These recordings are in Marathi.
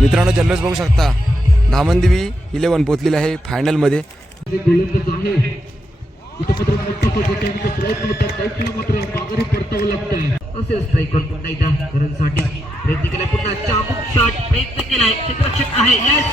मित्रांनो जल्लोष बघू शकता धामणदेवी इलेव्हन पोचलेली आहे फायनलमध्ये. असे स्ट्राईकवर पुन्हा एकदा करणसाठी प्रयत्न केला पुन्हा चाबूक शॉट प्रयत्न केलाय. क्षेत्ररक्षक आहे. यस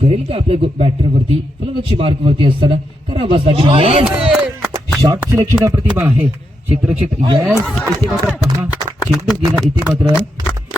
करेल का आपल्या बॅटर वरती फलंदाजी मार्क वरती असताना करावाच लागेल. येस शॉट सिलेक्शन प्रतिभा आहे. क्षेत्ररक्षक येस इथे मात्र पहा. चेंडू गेला इथे मात्र.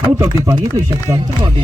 आउट ऑफ द पार येऊ शकता बॉलिंग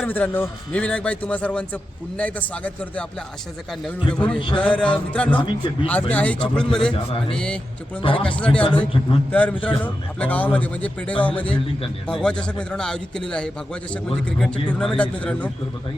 नमस्कार मित्रांनो मी विनायक भाई तुम्हा सर्वांचं पुन्हा एकदा स्वागत करतोय आपल्या आशाचं काय नवीन व्हिडिओमध्ये. तर मित्रांनो आज मी आहे चिपळूणमध्ये आणि चिपळूणमध्ये कशासाठी आलोय? तर मित्रांनो आपल्या गावामध्ये म्हणजे पेडे गावामध्ये भगवा चषक मित्रांनो आयोजित केलेलं आहे. भगवा चषक म्हणजे क्रिकेटचे टुर्नामेंट आहेत मित्रांनो.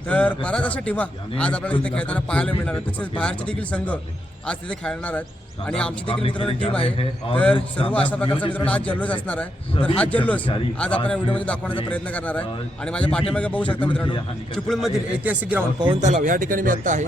तर बऱ्याच अशा टीमा आज आपल्याला तिथे खेळताना पाहायला मिळणार आहेत. तसेच बाहेरचे देखील संघ आज तिथे खेळणार आहेत. आणि आमची देखील मित्रांनो टीम आहे. तर सर्व अशा प्रकारचा मित्रांनो आज जल्लोष असणार आहे. तर हा जल्लोष आज आपण या व्हिडिओमध्ये दाखवण्याचा प्रयत्न करणार आहे. आणि माझ्या पाठीमागे बघू शकता मित्रांनो चिपळूणमधील ऐतिहासिक ग्राउंड पवन तलाव या ठिकाणी मी आता आहे.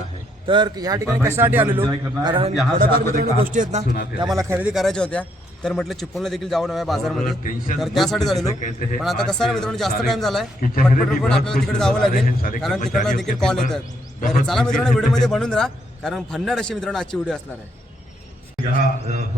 तर या ठिकाणी कशासाठी आलेलो? कारण थोड्याफार मित्रांनो गोष्टी आहेत ना त्या मला खरेदी करायच्या होत्या. तर म्हटलं चिपळूणला देखील जाऊ नव्या बाजारमध्ये. तर त्यासाठी झालेलो पण आता कसं आहे मित्रांनो जास्त टाइम झालाय पटपट पटपट आपल्याला तिकडे जावं लागेल. कारण तिकडनं देखील कॉल येतात. तर चला मित्रांनो व्हिडिओमध्ये बनून राहा. कारण भन्नाट अशी मित्रांनो आजची व्हिडिओ असणार आहे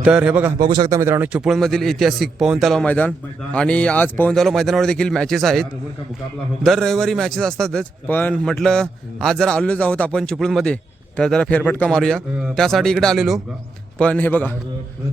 तर हे बघा बघू शकता मित्रांनो चिपळूणमधील ऐतिहासिक पवन तलाव मैदान आणि आज पवन तलाव मैदानावर देखील मॅचेस आहेत. दर रविवारी मॅचेस असतातच पण म्हटलं आज जरा आलेलोच आहोत आपण चिपळूणमध्ये तर जरा फेरफटका मारूया. त्यासाठी इकडे आलेलो पण हे बघा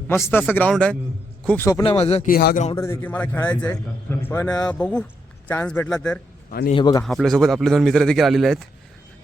मस्त असं ग्राउंड आहे. खूप स्वप्न आहे माझं की हा ग्राउंडवर देखील मला खेळायचं आहे. पण बघू चान्स भेटला तर. आणि हे बघा आपल्यासोबत आपले दोन मित्र देखील आलेले आहेत.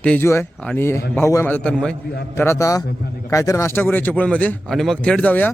तेजू आहे आणि भाऊ आहे माझा तन्मय. तर आता काहीतरी नाश्ता करूया चिपळूणमध्ये आणि मग थेट जाऊया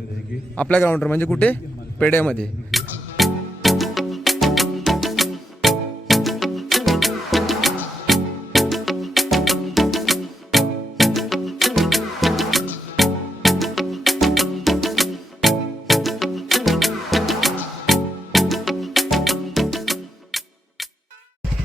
आपल्या ग्राउंडवर म्हणजे कुठे? पेड्यामध्ये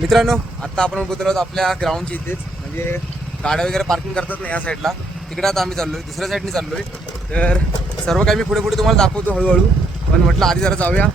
मित्रांनो आता आपण बोलतो आहोत आपल्या ग्राउंडची इथेच. म्हणजे गाड्या वगैरे पार्किंग करतात ना या साईडला तिकडे आता आम्ही चाललोय दुसऱ्या साईडने चाललोय. तर सर्व काही मी पुढे पुढे तुम्हाला दाखवतो हळूहळू. पण म्हटलं आधी जरा जाऊया.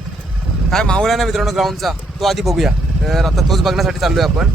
काय माहोल आहे ना मित्रांनो ग्राउंडचा तो आधी बघूया. तर आता तोच बघण्यासाठी चाललोय आपण.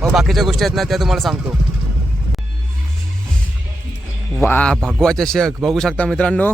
मग बाकीच्या गोष्टी आहेत ना त्या तुम्हाला सांगतो. वा भगवा चषक बघू शकता मित्रांनो.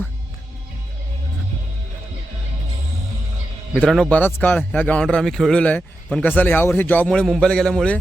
मित्रांनो बराच काळ ह्या ग्राउंडवर आम्ही खेळलेलो आहे. पण कसं झालं ह्यावर्षी जॉबमुळे मुंबईला गेल्यामुळे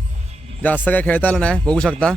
जास्त काय खेळता आलं नाही बघू शकता.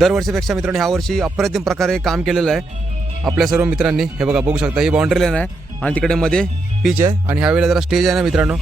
दरवर्षीपेक्षा मित्रांनो ह्यावर्षी अप्रतिम प्रकारे काम केलेलं आहे. आपल्या सर्व मित्रांनी हे बघा बघू शकता ही बाउंड्री लाईन आहे. आणि तिकडे मध्ये पिच आहे. आणि ह्यावेळेला जरा स्टेज आहे ना मित्रांनो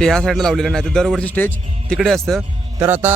ते ह्या साईडला लावलेलं नाही. तर दरवर्षी स्टेज तिकडे असतं. तर आता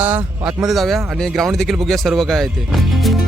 आतमध्ये जाऊया आणि ग्राउंड देखील बघूया सर्व काय आहे ते.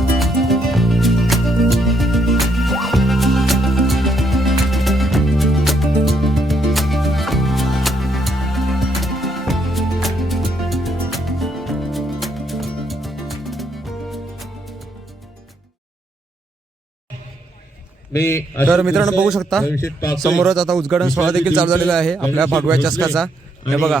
तर मित्रांनो बघू शकता समोरच आता उद्घाटन सोहळा देखील चालू झालेला आहे आपल्या भगव्या चषकाचा हे बघा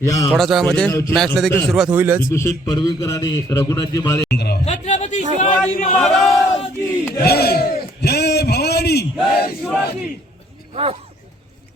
थोड्याच वेळामध्ये मॅचला देखील सुरुवात होईलच. पडवीकर आणि रघुनाथजी माळे छत्रपती शिवाजी महाराज की जय. भवानी.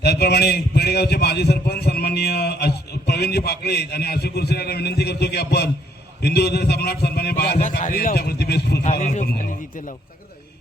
त्याचप्रमाणे पेडेगावचे माजी सरपंच सन्माननीय प्रवीणजी पाकळे आणि अशोक कुर्से यांना विनंती करतो की आपण हिंदू सम्राट सन्मान्य बाळासाहेब ठाकरे यांच्या प्रतिमेस पुष्पहार अर्पण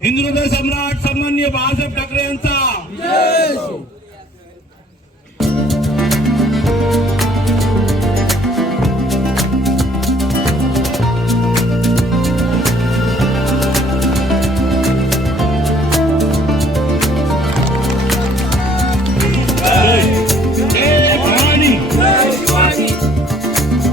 करावा. सम्राट सन्मान्य बाळासाहेब ठाकरे यांचा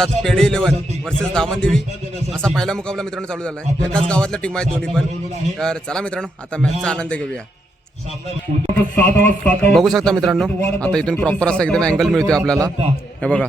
आताच पेढे इलेव्हन वर्सेस दामनदेवी असा पहिला मुकाबला मित्रांनो चालू झाला आहे एकाच गावातल्या टीम आहेत दोन्ही पण. तर चला मित्रांनो आता मॅचचा आनंद घेऊया. बघू शकता मित्रांनो आता इथून प्रॉपर असा एकदम अँगल मिळतोय आपल्याला. हे बघा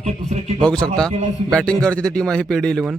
बघू शकता बॅटिंग करते ती टीम आहे पेढे इलेव्हन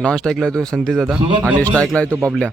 नॉन स्ट्राईकला आहे तो दादा आणि स्ट्राईकला आहे तो बबल्या.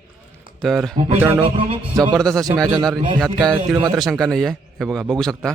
तर मित्रांनो जबरदस्त अशी मॅच येणार ह्यात काय तीळ मात्र शंका नाही आहे हे बघा बघू शकता.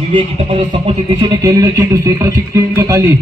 विवेक इथं माझ्या समोरच्या दिशेने केलेला चेंडू क्षेत्र किंग खाली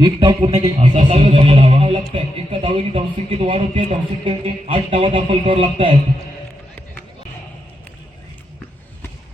एक धाव पूर्ण केली असा धाव लागतंय एका धावेने धावसंख्येत वाढ होते धावसंख्येने आठ धावा दाखल करावं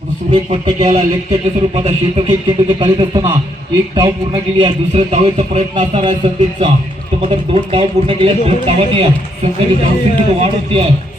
सुरेख पट्ट केला लेक्चरच्या स्वरूपात क्षेत्रफळ चेंडूच्या खालीत असताना एक धाव पूर्ण केली आहे. दुसऱ्या धावेचा प्रयत्न असणार आहे संदीपचा. तो मात्र दोन धाव पूर्ण केल्या दोन धावांनी संघाची धावसंख्या वाढ होती आहे.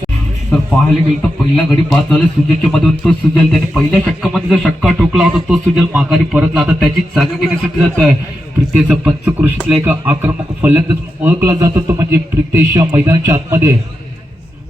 तर पाहायला गेलं तर पहिला गडी बाद झाला. सुजलच्या मधून तो सुजल त्याने पहिल्या षटकामध्ये जो षटका ठोकला होता तो सुजल माघारी परतला. आता त्याची जागा घेण्यासाठी जात आहे. प्रितेश पंचकृषीतला एका आक्रमक फलंदाज ओळखला जातो. तो म्हणजे प्रितेश मैदानाच्या आतमध्ये.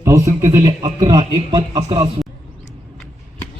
धावसंख्या झाली अकरा. एक बाद अकरा.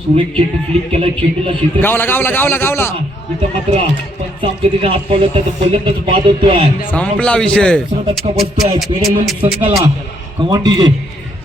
सुरेख चेंडू फ्लिक केला चेंडूला क्षेत्र गावला, गावला, गावला, गावला. इथं मात्र पंच आमच्या तिथे हात पडला तर फलंदाज बाद होतोय संपला विषय. दुसरा धक्का बसतोय पेढे संघाला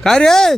काय रे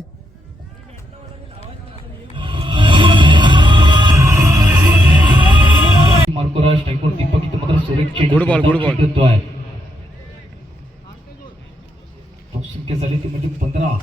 मार्कोराज टायकोर दीपक इथं मात्र सुरेख चेंडू Good ball, good ball. खेळतोय. धावसंख्या झाली ती म्हणजे पंधरा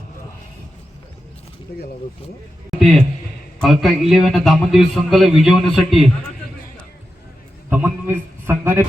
ते कालका इलेव्हन दामनदेवी संघाला विजवण्यासाठी. दामनदेवी संघाने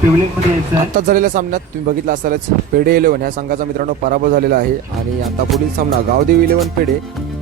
यायचं. आत्ताच झालेल्या सामन्यात तुम्ही बघितलं असालच पेढे इलेव्हन या संघाचा मित्रांनो पराभव झालेला आहे. आणि आता पुढील सामना गावदेवी इलेव्हन पेढे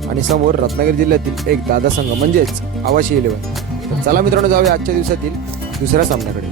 आणि समोर रत्नागिरी जिल्ह्यातील एक दादा संघ म्हणजेच आवाशी इलेव्हन तर चला मित्रांनो जाऊया आजच्या दिवसातील दुसऱ्या सामन्याकडे.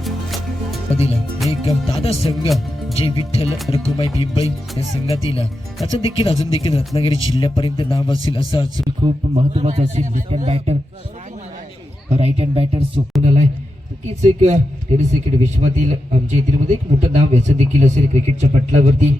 एक दादा संघ जे विठ्ठल रघुबाई पिंपळी या संघातील त्याचं देखील अजून देखील रत्नागिरी जिल्ह्यापर्यंत नाव असेल असं खूप महत्वाचं असेल. Left hand batter right hand batter सोपून आलाय. नक्कीच एक टेनिस क्रिकेट विश्वातील आमच्या येथील मध्ये एक मोठं नाव याचं देखील असेल क्रिकेटच्या पटलावरती.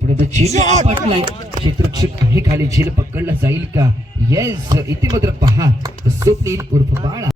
पुढे झेल पटलाय. क्षेत्ररक्षक आहे खाली. झेल पकडला जाईल का? येस इथे मात्र पहा. स्वप्नील उर्फ बाळा.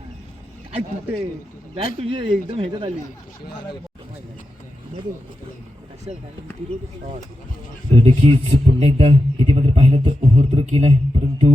नक्कीच पुन्हा एकदा इथे मात्र पाहिलं तर ओव्हर केलाय परंतु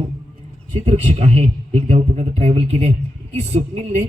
क्षेत्ररक्षक आहे. एक धाव पुन्हा ट्रॅव्हल केले की स्वप्नीलने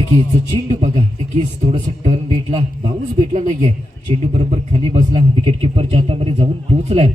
नक्कीच चेंडू बघा. नक्कीच थोडासा टर्न भेटला. बाउन्स भेटला नाहीये. चेंडू बरोबर खाली बसला. विकेट किपरच्या हातामध्ये जाऊन पोहोचलाय.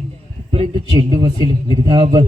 पर्यंत चेंडू असेल निर्धाव.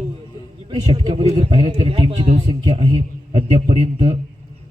षटकामध्ये जर पाहिलं तर टीमची धावसंख्या आहे. अद्यापपर्यंत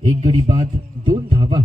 एक गडी बाद दोन धावा.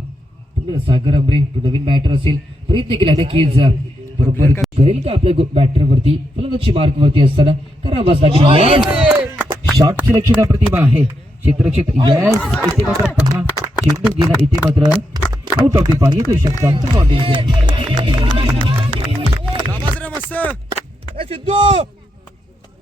पुन्हा सागर अमरे तो नवीन बॅटर असेल. प्रयत्न केला नक्कीच बरोबर करेल का आपल्या बॅटरवरती फलंदाजी मार्क वरती असताना करावाच लागेल. शॉर्ट सिलेक्शन प्रतिभा आहे. क्षेत्रक्षेत्र यस इथे मात्र पहा. चेंडू गेला इथे मात्र आउट ऑफ द पार येतो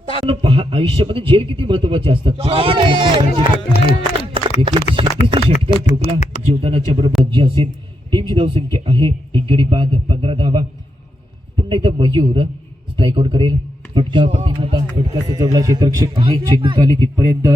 पण पहा. आयुष्यामध्ये झेल किती महत्त्वाचे असतात. एकवीस छत्तीस षटकार ठोकला. जीवदानाच्या बरोबर जे असेल. टीमची धावसंख्या आहे. एक बाद पंधरा धावा. पुन्हा एकदा मयूर. स्ट्राईक आउट करेल. फटका प्रतिमता फटका सजवला. क्षेत्ररक्षक आहे. चेंडू खाली तिथपर्यंत.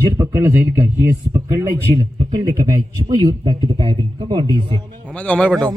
झेल पकडला जाईल का? येस पकडलाय झेल पकडले का match Mayur back to the pavilion come on DJ Mohammad Amar पटो.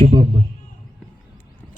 शुभम.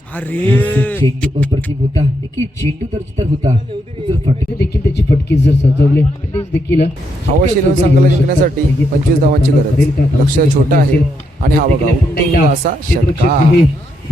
अरे! चेंडू अप्रतिम होता। देखील चेंडू होता। जर फटके देखील त्याची फटके जर सजवले देखील अवश्य संघाला जिंकण्यासाठी पंचवीस धावांची गरज। लक्ष छोटं आहे आणि हा बघा असा षटकार.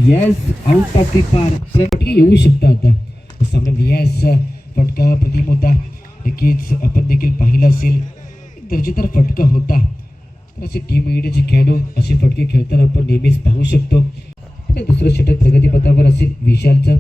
येस आउट ऑफ दी पार फटके येऊ शकतात सामन्यात येस फटका प्रतिम होता। नक्कीच आपण देखील पाहिलं असेल। दर्जेदार फटका होता। तर असे टीम इंडियाचे खेळाडू असे फटके खेळताना आपण नेहमीच पाहू शकतो। दुसरं षटक प्रगतीपथावर असेल? विशालचं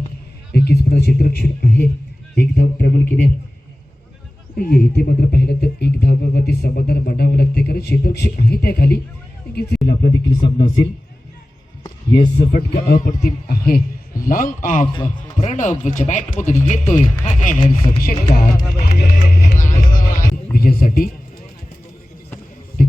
नक्कीच पण क्षेत्रक्षण आहे. एक धाव ट्रॅव्हल केले इथे मात्र पाहिलं तर एक धावावरती समाधान मांडावं लागते कारण क्षेत्रक्षक आहे त्या खाली. नक्कीच आपला देखील सामना असेल. येस फटका अप्रतिम आहे. लॉंग ऑफ प्रणवच्या बॅटमधून येतोय हा अँड षटकार. विजयासाठी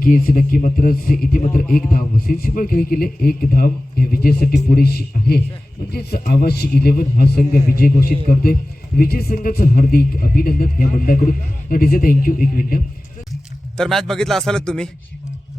नक्कीच नक्की मात्र इथे मात्र एक धाव सेन्सिबल खेळ केले एक धाव हे विजयासाठी पुरेशी आहे म्हणजेच आवाशी इलेव्हन हा संघ विजय घोषित करतोय विजय संघाचं हार्दिक अभिनंदन या मंडळाकडून डीजे थँक्यू एक मिनिट तर मॅच बघितला असालच तुम्ही.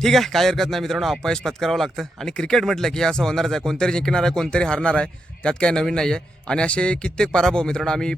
ठीक आहे काय हरकत नाही मित्रांनो अपयश पत्करावं लागतं. आणि क्रिकेट म्हटलं की हे असं होणारच आहे. कोणतरी जिंकणार आहे कोणतरी हारणार आहे. त्यात काही नवीन नाही आहे आणि असे कित्येक पराभव मित्रांनो आम्ही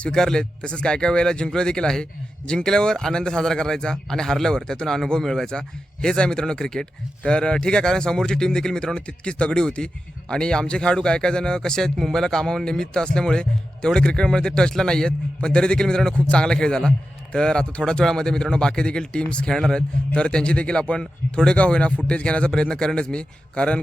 स्वीकारलेत तसंच काय काय वेळेला जिंकलो देखील आहे. जिंकल्यावर आनंद साजरा करायचा आणि हरल्यावर त्यातून अनुभव मिळवायचा. हेच आहे मित्रांनो क्रिकेट तर ठीक आहे कारण समोरची टीम देखील मित्रांनो तितकीच तगडी होती. आणि आमचे खेळाडू काय काय जण कसे आहेत मुंबईला कामावर निमित्त असल्यामुळे तेवढे क्रिकेटमध्ये ते टचला नाही आहेत पण तरी देखील मित्रांनो खूप चांगला खेळ झाला. तर आता थोड्याच वेळामध्ये मित्रांनो बाकी देखील टीम्स खेळणार आहेत. तर त्यांची देखील आपण थोडे का होईना फुटेज घेण्याचा प्रयत्न करेनच मी. कारण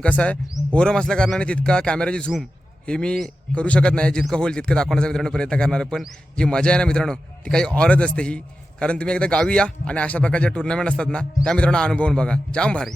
कसं आहे ओरम असल्या कारणाने तितका कॅमेराची झूम हे मी करू शकत नाही जितकं होईल तितकं दाखवण्याचा मित्रांनो प्रयत्न करणार आहे. पण जी मजा आहे ना मित्रांनो ती काही औरच असते ही. कारण तुम्ही एकदा गावी या आणि अशा प्रकारच्या टुर्नामेंट असतात ना त्या मित्रांनो अनुभवून बघा. जाम भारी.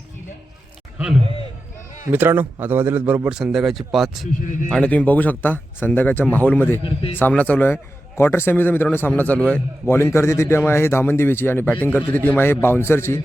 मित्रांनो आता वाजलेत बरोबर संध्याकाळची पाच आणि तुम्ही बघू शकता संध्याकाळच्या माहोलमध्ये सामना चालू आहे. क्वार्टर सेमीचा मित्रांनो सामना चालू आहे. बॉलिंग करते ती टीम आहे धामन देवीची आणि बॅटिंग करते ती टीम आहे बाउन्सरची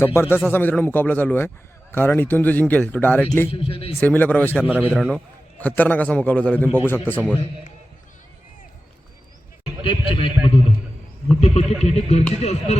जबरदस्त असा मित्रांनो मुकाबला चालू आहे. कारण इथून जो जिंकेल तो डायरेक्टली सेमीला प्रवेश करणार आहे मित्रांनो. खतरनाक असा मुकाबला झाला तुम्ही बघू शकता समोर. आहे.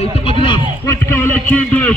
इथं मात्र पटकावला खाली येतोय.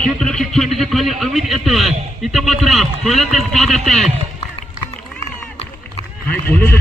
इथं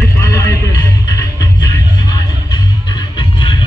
काय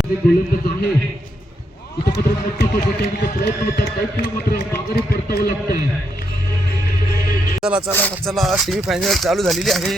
नाही गोलंदाज आहे. इथं मात्र मोठा प्रयत्न होता काही मात्र माघारी परतावं लागतंय. चला चला चला सेमी फायनल चालू झालेली आहे.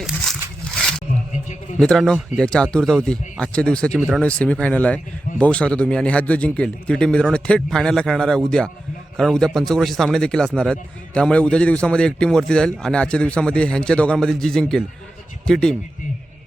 मित्रांनो ज्याची आतुरता होती आजच्या दिवसाची मित्रांनो सेमीफायनल आहे. बघू शकता तुम्ही. आणि ह्यात जो जिंकेल ती टीम मित्रांनो थेट फायनलला खेळणार आहे उद्या. कारण उद्या पंचक्रोशी सामने देखील असणार आहेत. त्यामुळे उद्याच्या दिवसामध्ये एक टीम वरती जाईल आणि आजच्या दिवसामध्ये ह्यांच्या दोघांमध्ये जी जिंकेल ती टीम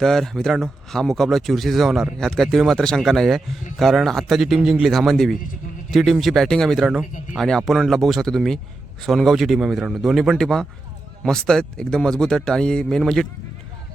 तर मित्रांनो हा मुकाबला चुरशीचा होणार. ह्यात काय तिळ मात्र शंका नाही आहे कारण आत्ता जी टीम जिंकली धामनदेवी ती टीमची बॅटिंग आहे मित्रांनो. आणि अपोनंटला बघू शकता तुम्ही सोनगावची टीम आहे मित्रांनो. दोन्ही पण टीमा मस्त आहेत एकदम मजबूत आहेत आणि मेन म्हणजे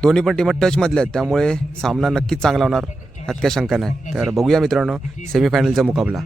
दोन्ही पण टीम टचमधल्या आहेत त्यामुळे सामना नक्कीच चांगला होणार ह्यात काही शंका नाही. तर बघूया मित्रांनो सेमीफायनलचा मुकाबला.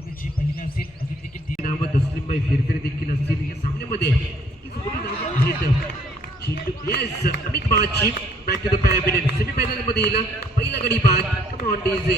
येस अमित बाची बॅक टू द पॅबिनेट सेमीफायनलमध्ये येईल पहिला गडी बाद कम ऑन डीजे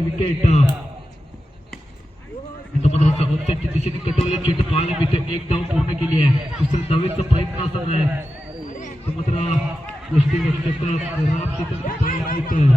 विकेट दिशेने कटवले चेंडू पाहायला मिळतो एक धाव पूर्ण केली आहे दुसऱ्या धावेचा प्रयत्न असणार आहे तर मात्र गोष्टी पाहायला मिळतं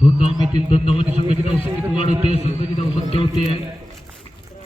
दोन धाव मिळतील दोन धावांनी संघाची धावसंख्येत वाढ होते संघाची धावसंख्या होते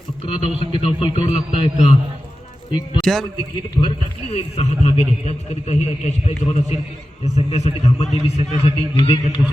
अकरा धावसंख्या धाव फलकावर लागतायत एक चार. देखील भर टाकली जाईल सहा धावेने त्याचकरिता हे प्राईज असेल या संघासाठी विवेक आणि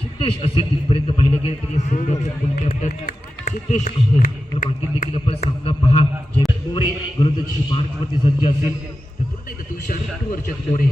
सिद्धेश असेल तिथपर्यंत पाहिलं गेलं तरी संघाचे फुल कॅप्टन सिद्धेश आहे. तर बाकी देखील आपण सामना पहा. जे मोरे गोलंदाजी मार्कवरती सज्ज असेल. तर पुन्हा एकदा तुषार टूवरच्यात मोरे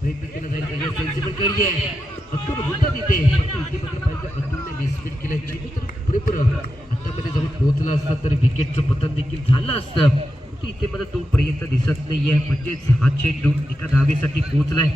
प्रयत्न केला जाईल. त्याच्या सेन्सिबल करी आहे. अतुल होता तिथे. इथे मात्र पाहिजे अतुलने मिसफिट केलं. चेंडू तर पुरेपूर आतामध्ये जाऊन पोहोचला असता तर विकेटचं पतन देखील झालं असतं. इथे मला तो पर्यंत दिसत नाहीये. म्हणजेच हा चेंडू एका धावेसाठी पोहोचलाय.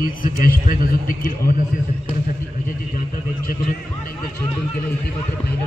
नक्कीच कॅश प्राईज अजून देखील ऑन असेल सत्कारासाठी अजयजी जाधव यांच्याकडून पुन्हा एकदा चेंडू गेला इथे मात्र पाहिलं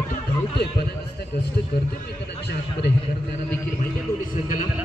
तर धावतोय पण कष्ट करतोय मैदानाच्या आतमध्ये कारण देखील माहिती आहे दोन्ही संघाला.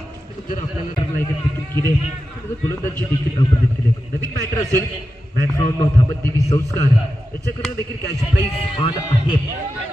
जर आपल्याला लाईन देखील केले. तर गोलंदाजी देखील अप्रतित केले. नवीन बॅटर असेल बॅट फ्रॉम धामत देवी संस्कार. याच्याकडे देखील कॅश प्राईज ऑन आहे.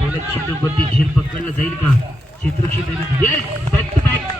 पहिल्या चेंडूवरती झेल पकडला जाईल का? चित्रक्षी येस बॅक टू बॅक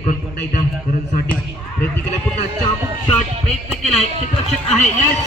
असेल पुन्हा एकदा करण्यासाठी प्रयत्न केला पुन्हा चाबूक शॉट प्रयत्न केलाय. क्षेत्ररक्षक आहे. यस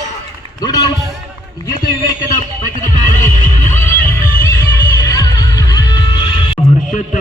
नो डाऊट येतोय Vivek Kadam. Back to the Harshad.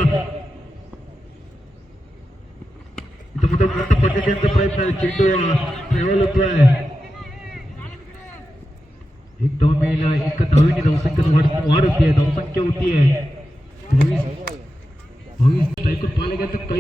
इथं मोठा मोठा पद्धतीचा प्रयत्न आहे. चेंडू ट्रॅव्हल होतोय. एक धाव एक धावीने धावसंख्येत वाढ वाढ होतीये. धावसंख्या होतीये. बावीस बावीस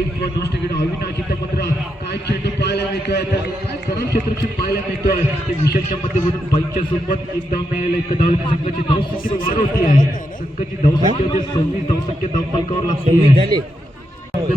नष्ट केलं अविनाश मात्र काय चेंडू पाहायला मिळतोय? काय खराब क्षेत्रक्षण पाहायला मिळतोय? ते विषयाच्या मध्येवरून बाईकच्या सोबत एक धाव मिळेल एक धावीने संघाची धावसंख्येत वाढ होतीये संघाची धावसंख्या होते. सव्वीस धावसंख्या धाव फलकावर लागते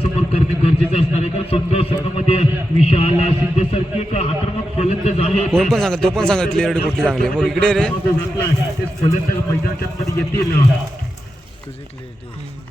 समोर करणे गरजेचं असणार आहे का? सुंदर संघामध्ये विशाल सिद्धेसारखी एक आक्रमक फलंदाज आहे? कोण पण सांगत तो पण सांगत क्लिअरिटी कुठली चांगली आहे. बघ इकडे रे. तो फलंदाज मैदानाच्या मध्ये येतील. सुंदर संघ अजून देखील आपल्यापर्यंत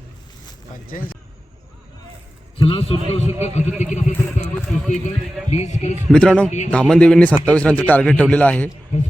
आवाज पोहोचतोय का प्लीज मित्रांनो धामण देवींनी सत्तावीस रनचं टार्गेट ठेवलेलं आहे.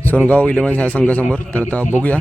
सोनगाव इलेव्हन ह्या संघासमोर. तर आता बघूया.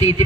इथे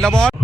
मात्र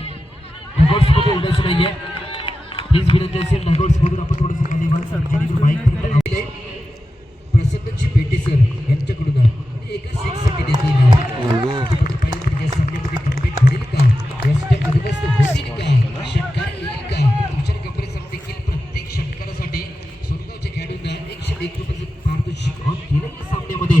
प्रसन्नची पेटे सर यांच्याकडून आणि एका सिक्ससाठी देतील इथपर्यंत पाहिलं तर या सामन्यामध्ये कम्बॅक घडेल का? या स्टेप उद्ध्वस्त होतील का? षटकार येईल का? तुषार गंभीर सर देखील प्रत्येक षटकारासाठी सोनगावच्या खेळाडूंना एकशे एक रुपयाचं पारितोषिक ऑन केलं सामन्यामध्ये.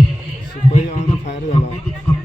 करताना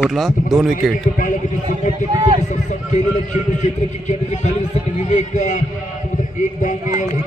की दोन विकेट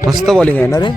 मस्त बॉलिंग आहे ना रे?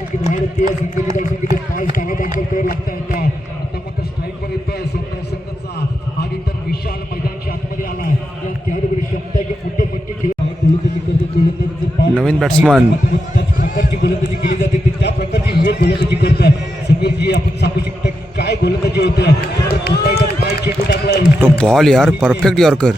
नवीन बॅट्समन त्याच प्रकारची गोलंदाजी केली जाते त्या प्रकारची वेळ गोलंदाजी करतात समीरजी आपण सांगू शकता काय गोलंदाजी होते तर पुन्हा एकदा काय चेंडू टाकलाय तो बॉल यार परफेक्ट यॉर्कर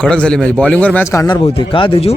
कडक झाली मॅच बॉलिंगवर मॅच काढणार बहुतेक. का देजू?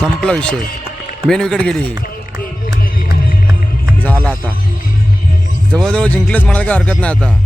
संपला विषय. मेन विकेट गेली जवळजवळ जिंकलंच म्हणाल काय हरकत नाही आता.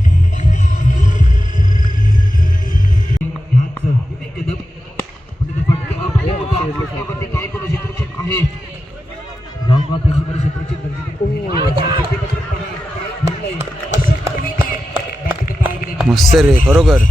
मस्त रे खरोखर.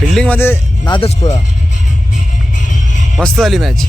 फिल्डिंगमध्ये नादच खुळा. मस्त झाली मॅच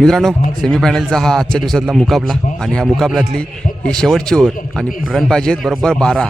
मित्रांनो सेमीफायनलचा हा आजच्या दिवसातला मुकाबला आणि ह्या मुकाबल्यातली ही शेवटची ओर आणि रन पाहिजेत बरोबर बारा.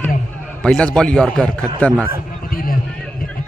पहिलाच बॉल यॉर्कर खतरनाक.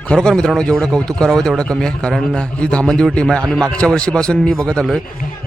खरोखर मित्रांनो जेवढं कौतुक करावं तेवढं कमी आहे कारण ही धामंदीवर टीम आहे. आम्ही मागच्या वर्षीपासून मी बघत आलो आहे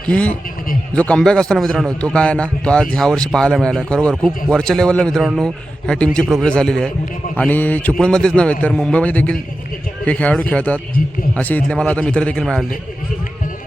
की जो कमबॅक असतो ना मित्रांनो तो काय आहे ना तो आज ह्या वर्षी पाहायला मिळाला आहे खरोखर खूप वरच्या लेवलला मित्रांनो ह्या टीमची प्रोग्रेस झालेली आहे. आणि चिपळूणमध्येच नव्हे तर मुंबईमध्ये देखील हे खेळाडू खेळतात असे इथले मला आता मित्र देखील मिळाले.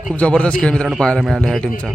खूप जबरदस्त खेळ मित्रांनो पाहायला मिळाला ह्या टीमचा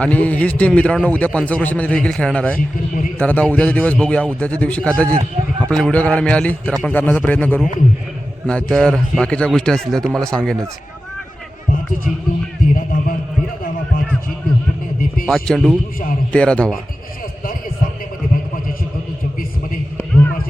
आणि हीच टीम मित्रांनो उद्या पंचक्रोशीमध्ये देखील खेळणार आहे. तर आता उद्याचा दिवस बघूया. उद्याच्या दिवशी कदाचित आपल्याला व्हिडिओ करायला मिळाली तर आपण करण्याचा प्रयत्न करू. नाहीतर बाकीच्या गोष्टी असतील तर तुम्हाला सांगेनच. पाच चेंडू तेरा धावा.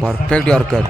परफेक्ट यॉर्कर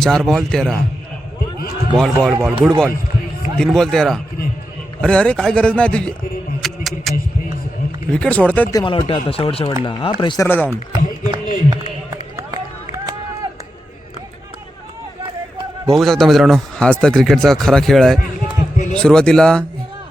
चार बॉल तेरा. Ball ball ball good ball तीन बॉल तेरा. अरे अरे काय गरज नाही तुझी. विकेट सोडतात ते मला वाटतं आता शेवट शेवटला. हा प्रेशरला जाऊन. बघू शकता मित्रांनो हाच तर क्रिकेटचा खरा खेळ आहे. सुरुवातीला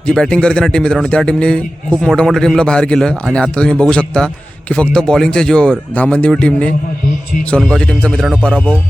जी बॅटिंग करते ना टीम मित्रांनो त्या टीमने खूप मोठ्या मोठ्या टीमला बाहेर केलं. आणि आता तुम्ही बघू शकता की फक्त बॉलिंगच्या जीवावर धामनदेवी टीमने सोनगावच्या टीमचा मित्रांनो पराभव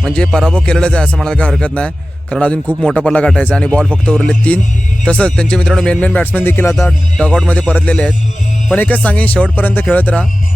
म्हणजे पराभव केलेलाच आहे असं म्हणायला काही हरकत नाही. कारण अजून खूप मोठा पल्ला गाठायचा आणि बॉल फक्त उरले तीन. तसंच त्यांचे मित्रांनो मेन मेन बॅट्समॅन देखील आता डगआउटमध्ये परतलेले आहेत. पण एकच सांगेन शेवटपर्यंत खेळत राहा.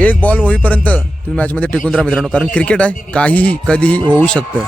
एक बॉल होईपर्यंत तुम्ही मॅचमध्ये टिकून राहा मित्रांनो कारण क्रिकेट आहे काहीही कधीही होऊ शकतं.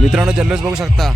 मित्रांनो जल्लोष बघू शकता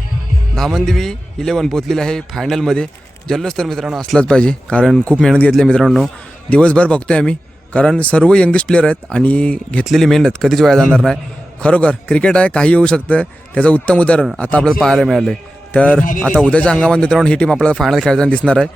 धामनदेवी इलेवन पोचलेली आहे फायनलमध्ये जल्लोष तर मित्रांनो असलाच पाहिजे कारण खूप मेहनत घेतली आहे मित्रांनो. दिवसभर बघतोय आम्ही कारण सर्व यंगेस्ट प्लेअर आहेत आणि घेतलेली मेहनत कधीच वाया जाणार नाही. खरोखर क्रिकेट आहे काही होऊ शकतं. त्याचं उत्तम उदाहरण आता आपल्याला पाहायला मिळालं आहे तर आता उद्याच्या हंगामात मित्रांनो ही टीम आपल्याला फायनल खेळताना दिसणार आहे.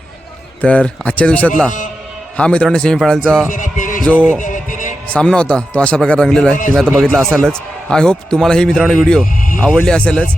तर आजच्या दिवसातला हा मित्रांनो सेमीफायनलचा जो सामना होता तो अशा प्रकारे रंगलेला आहे. तुम्ही आता बघितला असालच. आय होप तुम्हाला ही मित्रांनो व्हिडिओ आवडली असेलच.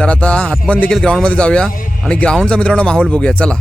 तर आता आतमध्ये देखील ग्राउंडमध्ये जाऊया आणि ग्राउंडचा मित्रांनो माहोल बघूया. चला.